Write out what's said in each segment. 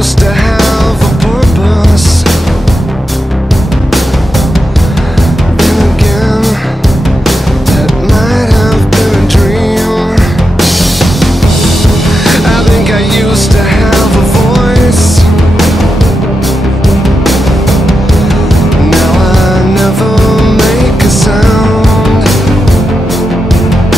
used to have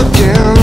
again.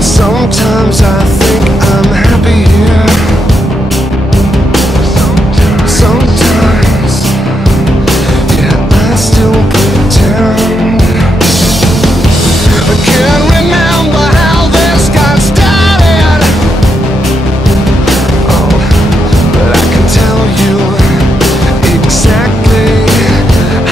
Sometimes I think I'm happy here.